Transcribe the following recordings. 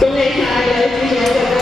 中喜可爱的新娘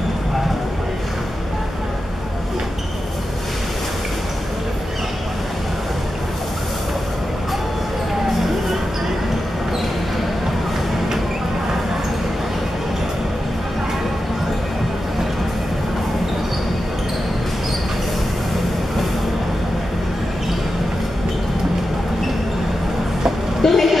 恭喜你们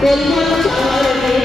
我们的传媒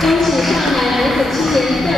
恭喜上海梅子七年队